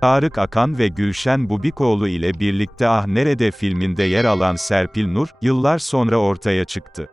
Tarık Akan ve Gülşen Bubikoğlu ile birlikte Ah Nerede filminde yer alan Serpil Nur, yıllar sonra ortaya çıktı.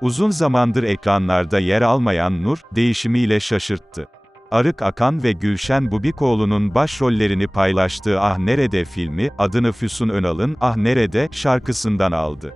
Uzun zamandır ekranlarda yer almayan Nur, değişimiyle şaşırttı. Arık Akan ve Gülşen Bubikoğlu'nun başrollerini paylaştığı Ah Nerede filmi, adını Füsun Önal'ın Ah Nerede şarkısından aldı.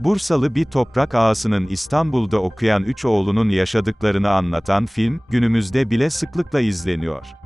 Bursalı bir toprak ağasının İstanbul'da okuyan üç oğlunun yaşadıklarını anlatan film, günümüzde bile sıklıkla izleniyor.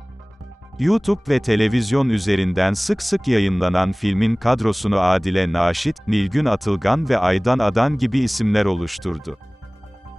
YouTube ve televizyon üzerinden sık sık yayınlanan filmin kadrosunu Adile Naşit, Nilgün Atılgan ve Aydan Adan gibi isimler oluşturdu.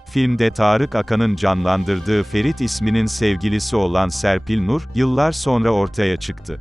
Filmde Tarık Akan'ın canlandırdığı Ferit isminin sevgilisi olan Serpil Nur, yıllar sonra ortaya çıktı.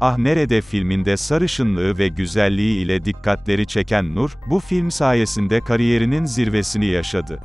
Ah Nerede filminde sarışınlığı ve güzelliği ile dikkatleri çeken Nur, bu film sayesinde kariyerinin zirvesini yaşadı.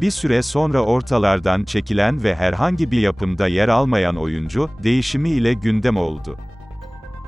Bir süre sonra ortalardan çekilen ve herhangi bir yapımda yer almayan oyuncu, değişimi ile gündem oldu.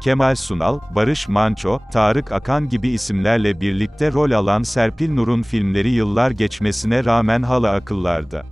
Kemal Sunal, Barış Manço, Tarık Akan gibi isimlerle birlikte rol alan Serpil Nur'un filmleri yıllar geçmesine rağmen hala akıllarda.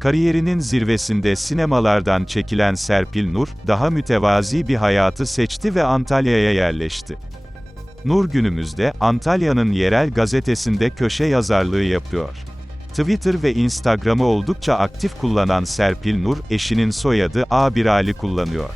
Kariyerinin zirvesinde sinemalardan çekilen Serpil Nur, daha mütevazi bir hayatı seçti ve Antalya'ya yerleşti. Nur günümüzde, Antalya'nın yerel gazetesinde köşe yazarlığı yapıyor. Twitter ve Instagram'ı oldukça aktif kullanan Serpil Nur, eşinin soyadı Abiral'i kullanıyor.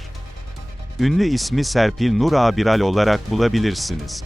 Ünlü ismi Serpil Nur Abiral olarak bulabilirsiniz.